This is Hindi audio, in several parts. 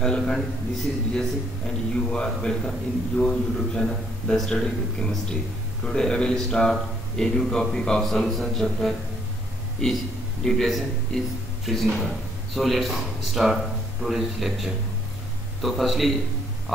Hello friend this is Vijay and you are welcome in your YouTube channel the study with chemistry today I will start a new topic of solution chapter is depression is freezing point so let's start today's lecture तो फर्स्टली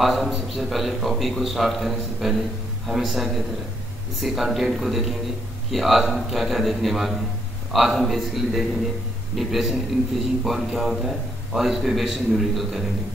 आज हम सबसे पहले टॉपिक को स्टार्ट करने से पहले हमेशा की तरह इसके कंटेंट को देखेंगे कि आज हम क्या क्या देखने वाले हैं। आज हम बेसिकली देखेंगे डिप्रेशन इन फ्रीजिंग पॉइंट क्या होता है और इस पर बेसिक न्यूमेरिकल करेंगे।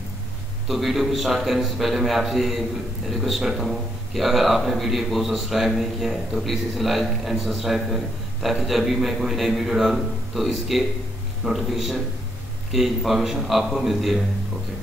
तो वीडियो को स्टार्ट करने से पहले मैं आपसे रिक्वेस्ट करता हूँ कि अगर आपने वीडियो को सब्सक्राइब नहीं किया है तो प्लीज़ इसे लाइक एंड सब्सक्राइब करें, ताकि जब भी मैं कोई नई वीडियो डालूँ तो इसके नोटिफिकेशन की इंफॉर्मेशन आपको मिलती रहे। ओके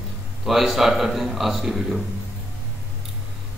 तो आइए स्टार्ट करते हैं आज की वीडियो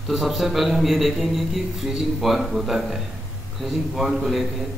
तो सबसे पहले हम ये देखेंगे कि फ्रीजिंग पॉइंट होता क्या है। फ्रीजिंग पॉइंट को लेकर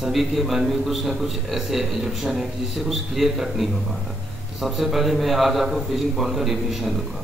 सभी के मन में कुछ ना कुछ ऐसे एजप्शन है जिससे कुछ क्लियर कट नहीं हो पाता। सबसे पहले मैं आज आपको फ्रीजिंग पॉइंट का डिफिनेशन दूँगा।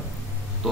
तो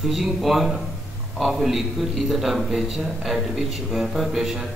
freezing point of a liquid is the temperature at which vapour pressure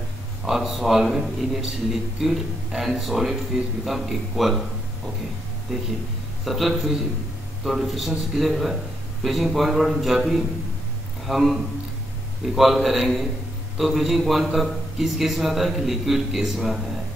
और solvent in its liquid and solid phase become equal okay देखिए, सबसे फ्रीजिंग तो डिफिनेशन से क्लियर है। फ्रीजिंग पॉइंट पर जब भी हम रिकॉल करेंगे तो फ्रीजिंग पॉइंट कब, किस केस में आता है कि लिक्विड केस में आता है।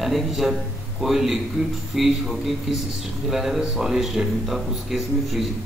यानी कि जब कोई लिक्विड फ्रीज होकर किस स्टेट में चला जाता है? सॉलिड स्टेट में। तब उस केस में फ्रीजिंग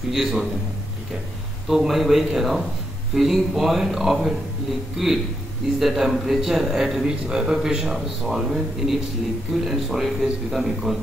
फ्रीजेस होते हैं, ठीक है? तो मैं वही कह रहा हूँ freezing point of a liquid is the temperature at which vapour of solvent in its liquid and solid phase become equal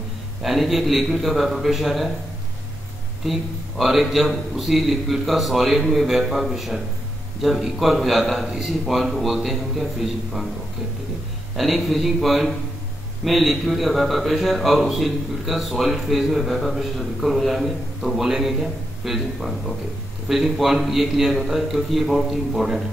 यानी कि एक लिक्विड का वेपर प्रेशर है, ठीक? और एक जब उसी लिक्विड का सॉलिड में वेपर प्रेशर जब इक्वल हो जाता है, इसी पॉइंट को बोलते हैं हम क्या? फ्रीजिंग पॉइंट ओके ठीक है? यानी फ्रीजिंग पॉइंट में लिक्विड का वेपर प्रेशर और उसी लिक्विड का सॉलिड फ़ेज़ में वेपर प्रेशर जब इक्वल हो जाएँगे तो बोलेंगे क्या? फ्रीजिंग पॉइंट ओके तो फ्रीजिंग पॉइंट ये क्लियर होता है क्योंकि ये बहुत ही इंपॉर्टेंट है।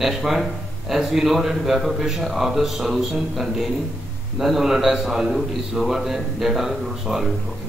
Next point as we know that vapour pressure of the solution containing non volatile solute is lower than that of the pure solute okay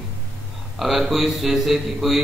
अगर कोई जैसे कि कोई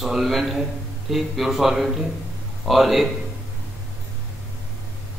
सॉल्वेंट है, ठीक प्योर सॉल्वेंट है, और एक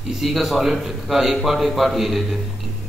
इसी का सॉलिड का एक पार्ट एक पार्ट ये लेते थे ठीक। है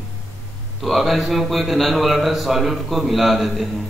तो अगर इसमें कोई नन वोलाटाइल सॉल्यूट को मिला देते हैं,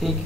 ठीक?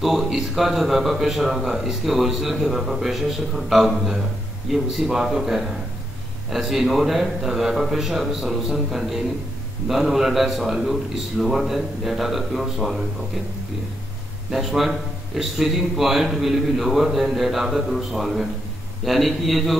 तो इसका जो वेपर प्रेशर होगा, इसके ओरिजिनल के वेपर प्रेशर से थोड़ा डाउन हो जाएगा। ये उसी बात को कह रहे हैं। As we know that the vapour pressure of the solution containing non volatile solute is lower than that of the pure solute okay clear next point its freezing point will be lower than that of the pure solvent यानी कि ये जो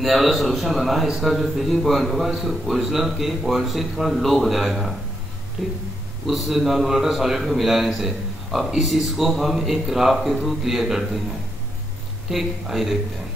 नया वाला सोल्यूशन बना है, इसका जो फ्रीजिंग पॉइंट होगा, इसके ओरिजिनल के पॉइंट से थोड़ा लो हो जाएगा। ठीक? उस नॉन वोलेटाइल सॉलिड को मिलाने से। अब इस इसको हम एक ग्राफ के थ्रू क्लियर करते हैं। ठीक? आइए देखते हैं।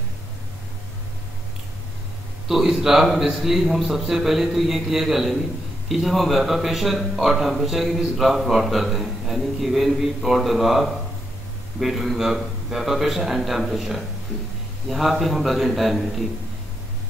तो इस ग्राफ में बेसिकली हम सबसे पहले तो ये क्लियर कर लेंगे कि जब हम वेपर प्रेशर और टेम्परेचर के बीच ग्राफ प्लॉट करते हैं, यानी कि when we plot the graph between vapour pressure and temperature यहाँ पे हम प्रेजेंट टाइम में, ठीक?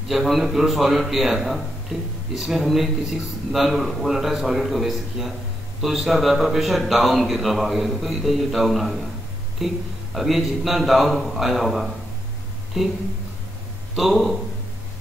जब हमने प्योर सॉलिड लिया था, ठीक? इसमें हमने किसी वोलेटाइल सॉलिड को वेस्ट किया। तो इसका वेपर प्रेशर डाउन की तरफ़ आ गया। तो इधर ये डाउन आ गया, ठीक? अब ये जितना डाउन आया होगा, ठीक? तो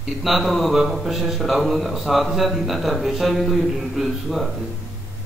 इतना तो वेपर प्रेशर इसका डाउन हो गया। और साथ ही साथ इतना टेम्परेचर भी तो ये रिड्यूस हुआ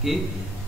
कि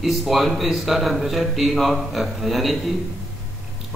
इस पॉइंट पे इसका टेम्परेचर टी नॉट एफ़ है, यानी कि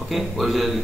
ओके ओरिजिनली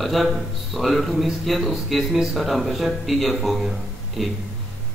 और जब सॉलिड को मिक्स किया तो उस केस में इसका टेम्परेचर टी एफ़ हो गया। ठीक।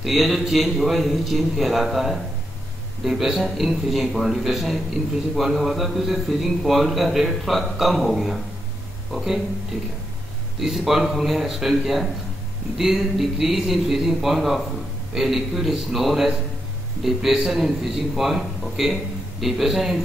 तो ये जो चेंज हुआ यही चेंज कहलाता है depression in freezing point depression in freezing point का मतलब कि उसे फ्रीजिंग पॉइंट का रेट थोड़ा कम हो गया। ओके? ठीक है। तो इसी पॉइंट को हमने एक्सप्लेन किया This decrease in freezing point of a liquid is known as depression in freezing point. Okay, depression in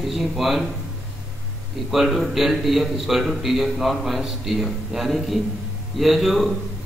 freezing point equal to del TF is equal to TF not minus TF. यानी कि यह जो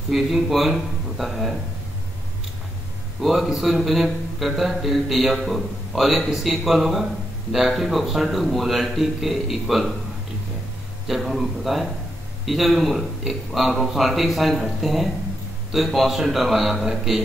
freezing point होता है, वो किसको रिप्रेजेंट करता है? डेल TF को। और ये किसके इक्वल होगा? डायरेक्टली प्रोपोर्शनल टू मोलरिटी के इक्वल होगा। ठीक है? जब हम बताएँ, कि जब एक प्रोपोर्शनलिटी के साइन हटते हैं तो एक कांस्टेंट टर्म आ जाता है के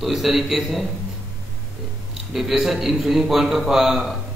तो इस तरीके से, डिप्रेशन इन फ्रीजिंग पॉइंट का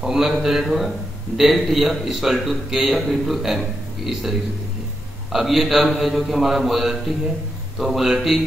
फॉर्मूला जनरेट होगा? Del T F equal to K F into M इस तरीके से। देखिए अब ये टर्म है जो कि हमारा मोलरिटी है तो मोलरिटी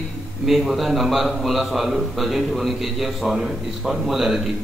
में होता है number of molar solute present one KG of solvent is called molarity.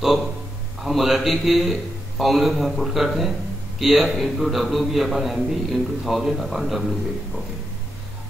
तो हम मोलरिटी के फॉर्मूले में पुट करते हैं K F into W B upon M B into thousand upon W B okay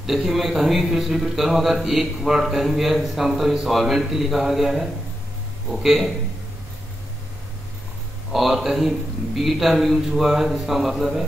देखिए, मैं कहीं भी फिर से रिपीट करूँ, अगर एक वर्ड कहीं भी है जिसका मतलब सॉल्वेंट के लिए कहा गया है ओके और कहीं बी टर्म यूज़ हुआ है, जिसका मतलब है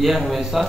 ये हमेशा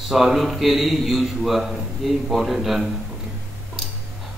सॉल्यूट के लिए यूज़ हुआ है। ये इंपॉर्टेंट टर्म है। ओके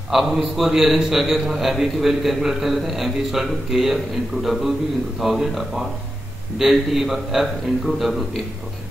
अब हम इसको रीअरेंज करके थोड़ा एम की वैल्यू कैलकुलेट कर लेते हैं। M equal to K F into W B into thousand upon del T F into W A okay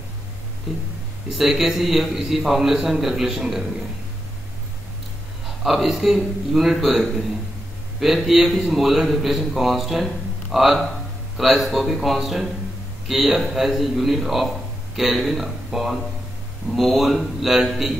ठीक? इस तरीके से ये इसी फॉर्मूले से हम कैलकुलेशन करेंगे। अब इसके यूनिट को देखते हैं। where kf is molar depression constant or cryoscopic constant kf has a unit of kelvin upon molarity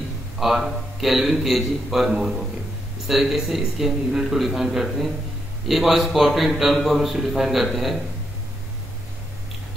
और kelvin KG per mole okay इस तरीके से इसके हम यूनिट को डिफाइन करते हैं। एक और इंपॉर्टेंट टर्म को हम इसको डिफाइन करते हैं।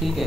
ठीक है?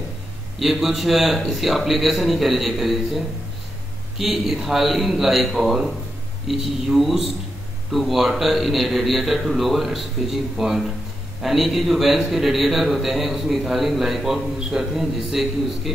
ये कुछ, इसकी एप्लीकेशन ही कह लीजिए कह लीजिए कि ethylene glycol is used to water in a radiator to lower its freezing point यानी कि जो वेंस के रेडिएटर होते हैं, उसमें इथाइलिन ग्लाइकॉल यूज़ करते हैं, जिससे कि उसके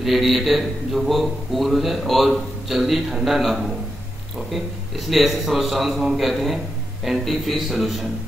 रेडिएटर जो हो कूल हो जाए और जल्दी ठंडा ना हो। ओके इसलिए ऐसे सब्सटेंस को हम कहते हैं एंटी फ्रीज सोल्यूशन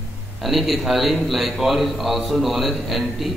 यानी कि ethylene glycol is also known as anti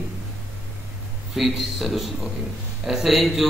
freeze solution okay ऐसे ही जो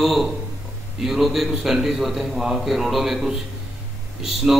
यूरोप के कुछ कंट्रीज़ होते हैं, वहाँ के रोडों में कुछ स्नो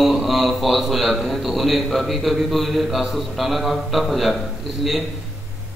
फॉल्स हो जाते हैं तो उन्हें कभी कभी तो ये रास्ता हटाना काफ़ी टफ हो जाता है। इसलिए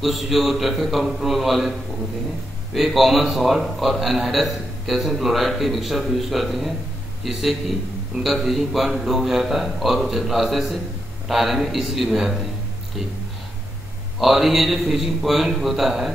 कुछ जो ट्रैफ़िक कंट्रोल वाले होते हैं वे कॉमन सॉल्ट और एनहाइडस कैल्शियम क्लोराइड के मिक्सचर को यूज़ करते हैं जिससे कि उनका फ्रीजिंग पॉइंट लो हो जाता है और वो रास्ते से हटाने में इजीली हो जाते हैं। ठीक। और ये जो फ्रीजिंग पॉइंट होता है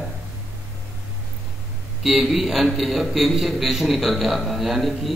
केवी एंड के एफ़ केवी से रेशन निकल के आता है यानी कि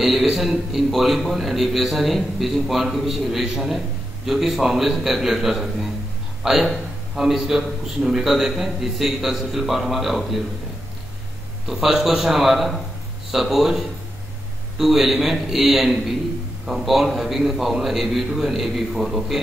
elevation in boiling point and depression in freezing point के बीच रिलेशन है, जो कि इस फॉर्मूले से कैलकुलेट कर सकते हैं। आइए, हम इस पर कुछ न्यूमेरिकल देखते हैं, जिससे कि कंसेप्चुअल पार्ट हमारा और क्लियर हो। जाए तो फ़र्स्ट क्वेश्चन हमारा suppose two element A and B compound having the formula AB2 and AB4 okay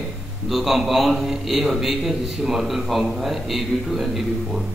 दो कंपाउंड हैं ए और बी के, जिसकी मॉलिक्यूलर फार्मूला है AB2 and AB4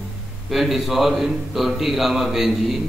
when dissolved in 20 gram of benzene,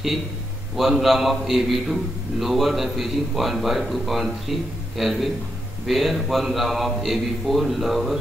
ठीक? 1 gram of AB2 lower the freezing point by 2.3 Kelvin where 1 gram of AB4 lower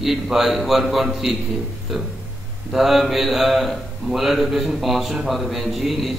it by 1.3 K so the uh, molar depression constant for the benzene is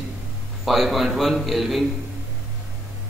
5.1 Kelvin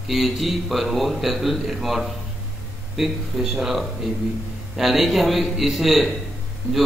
kg per mole calculate atmospheric pressure of AB यानी कि हमें इसे जो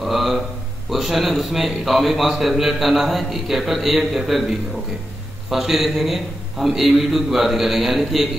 uh, क्वेश्चन है उसमें एटॉमिक मास कैलकुलेट करना है कैपिटल ए और कैपिटल बी का ओके फ़र्स्ट ये देखेंगे, हम ए बी टू की बात करेंगे, यानी कि एक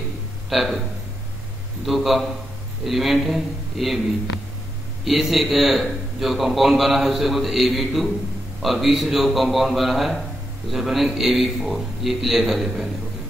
टाइप दो का एलिमेंट है ए बी ए से एक जो कंपाउंड बना है, उसे बोलते ए बी टू और बी से जो कंपाउंड बना है, उसे बनेंगे ए बी फोर ये क्लियर कर ले पहले ओके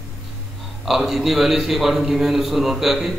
अब जितनी वैल्यू इसके अकॉर्डिंग की है, उसको नोट करके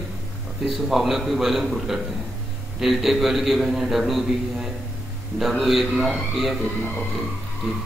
फिर इसको फॉर्मूला की वैल्यू पुट करते हैं. डेल्टे की वैल्यू की है डब्ल्यू बी है डब्ल्यू इतना के एफ़ इतना ओके ठीक।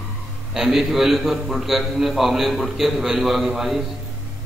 एम की वैल्यू को पुट करके हमने फॉर्मूले में पुट किया तो वैल्यू आ गई हमारी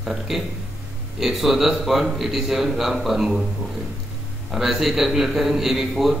कट के। 110.87 ग्राम पर मोल ओके अब ऐसे ही कैलकुलेट करेंगे ए बी फोर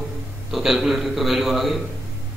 तो कैलकुलेटर की वैल्यू आ गई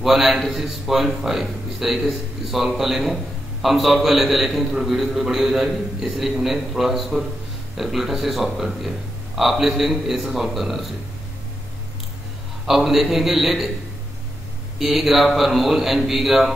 196.5 इस तरीके से सॉल्व कर लेंगे। हम सॉल्व कर लेते लेकिन थोड़ी वीडियो थोड़ी बड़ी हो जाएगी, इसलिए हमने थोड़ा इसको कैलकुलेटर से सॉल्व कर दिया। आप लिख लेंगे ऐसे सॉल्व करना उसे। अब हम देखेंगे let A gram per mole and B gram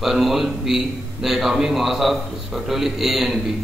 per mole B, the atomic mass of respectively A and B,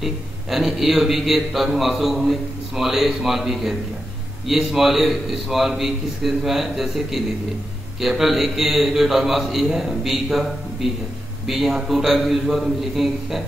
ठीक? यानी A और B के एटॉमिक मासों को हमने स्मॉल a स्मॉल b कह दिया। ये स्मॉल a स्मॉल b किस केस में है? जैसे कि देखिए कैपिटल A के जो एटॉमिक मास A है, B का B है। B यहाँ टू टाइम यूज़ हुआ तो हम लिखेंगे क्या?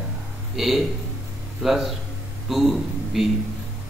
A प्लस टू बी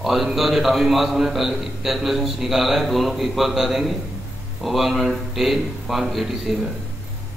और इनका जो एटॉमिक मास हमने पहले कैलकुलेशन निकाला है, दोनों को इक्वल कर देंगे।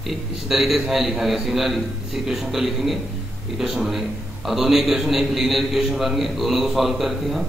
ठीक इसी तरीके से यहाँ लिखा गया। सिमिलर इस इक्वेशन को लिखेंगे। इक्वेशन बनेंगे। और दोनों इक्वेशन एक लीनियर इक्वेशन बन गए दोनों को सॉल्व करके हम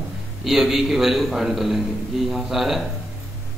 ए बी की वैल्यू फाइंड कर लेंगे। ये यहाँ से आया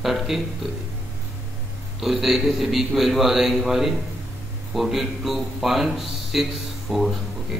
कट के तो, तो इस तरीके से बी की वैल्यू आ जाएगी हमारी 42.64 ओके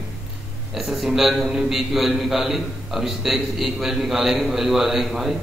ऐसा सिमिलर हमने बी की वैल्यू निकाल ली। अब इस तरीके से एक वैल्यू निकालेंगे तो वैल्यू आ जाएगी हमारी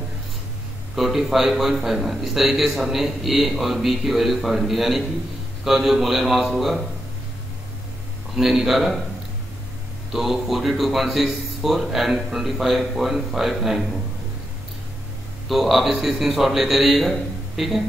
25.59 इस तरीके से हमने ए और बी की वैल्यू फाइंड की। यानी कि का जो मोलर मास होगा, हमने निकाला। तो 42.64 एंड 25.59 होगा। तो आप इसकी स्क्रीनशॉट लेते रहिएगा, ठीक है?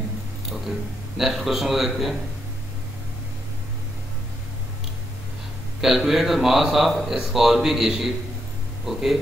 ओके नेक्स्ट क्वेश्चन को देखते हैं। Calculate the mass of ascorbic acid okay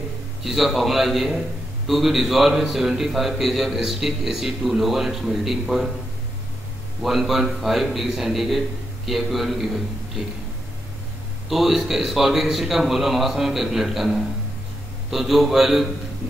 जिसका फॉर्मूला ये है to be dissolve in 75 kg of acetic acid to lower its melting point 1.5 degree centigrade की वैल्यू गिवन ठीक है। तो इसका एस्कॉर्बिक एसिड का मोलर मास हमें कैलकुलेट करना है। तो जो वैल्यू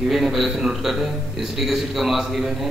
गिवन है, पहले से नोट करते हैं। एसिटिक एसिड का मास गिवन है।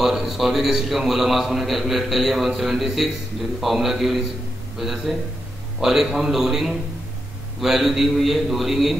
और एस्कॉर्बिक एसिड का मोलर मास हमने कैलकुलेट कर लिया 176 जो कि फॉर्मूला की वजह से। और एक हम लोरिंग वैल्यू दी हुई है lowering in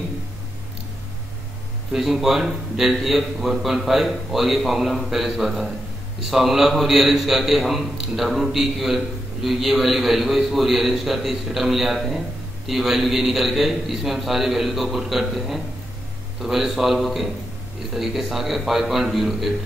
freezing point delta T F one और ये फार्मूला हमें पहले से पता है। इस फार्मूला को रीअरेंज करके हम डब्ल्यू टी की जो ये वाली वैल्यू है, इसको रीअरेंज करके इसके टर्म ले आते हैं। तो ये वैल्यू ये निकल गए इसमें हम सारी वैल्यू को पुट करते हैं। तो पहले सॉल्व होके इस तरीके से आ गया 5.08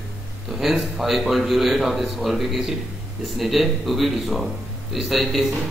तो hence 5.08 of this ascorbic acid is needed to be dissolve तो इस तरीके से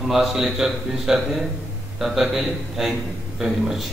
हम आज के लेक्चर फिनिश करते हैं। तब तक के लिए थैंक यू वेरी मच